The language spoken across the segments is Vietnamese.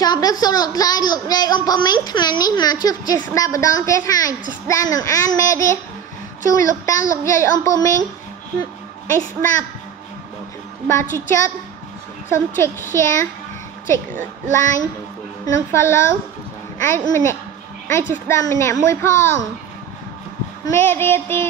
ចប់ដល់សូមលោកឡាយលោកយាយអំពើមីងថ្ងៃនេះមកជួបជាស្ដាប់ម្ដងទៀតហើយជាស្ដាប់នឹងអានមេរៀនជូនលោកតាលោកយាយអំពើមីងឲ្យស្ដាប់បាទជួយចិត្តសូមចុច share ចុច like និង follow អាចម្នាក់អាចជាស្ដាប់ម្នាក់មួយផងមេរៀនទី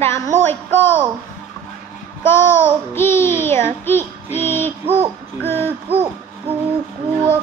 16គោគោគីគី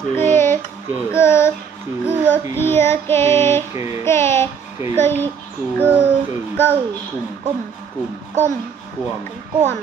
kê cơ cưa kia kê kê cây cư cầu cùng cùng cùng cùng quòm quòm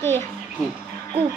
kìa cụ cụ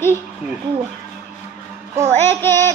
kì cụ cổ e kê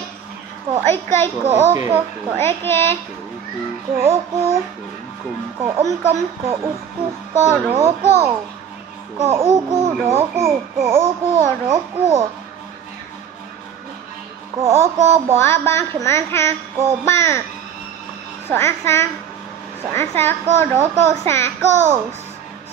cổ e cây cổ cổ cổ e kê cổ cu cổ um cung cổ u cu cổ rỗ cổ cổ u cu rỗ cu. cổ u cu rỗ cu cô cô bỏ ba kiếm ăn tha. Cô ba. Xóa xa xóa xa cô đổ cô xà cô.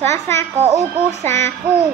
Xóa xa cô u cô xà cô.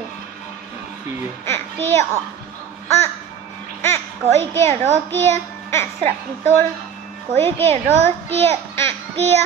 À kia ọ à à cô y kia rô kia. À srập tôi. Cô y kia rô kia. À kia.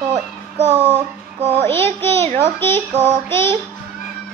Cô cô cô y kia rô kia cô kia.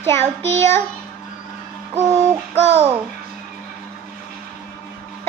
Chào kia.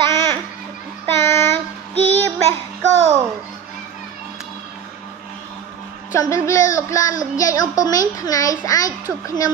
តាតាគីបេះកោចំពេលវេលាលោកឡានលោកយាយអំពើមីងថ្ងៃស្អែកជួបខ្ញុំ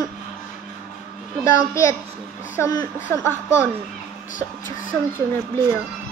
ម្ដងទៀតសូមសូមអរគុណសូមសូមជម្រាបលា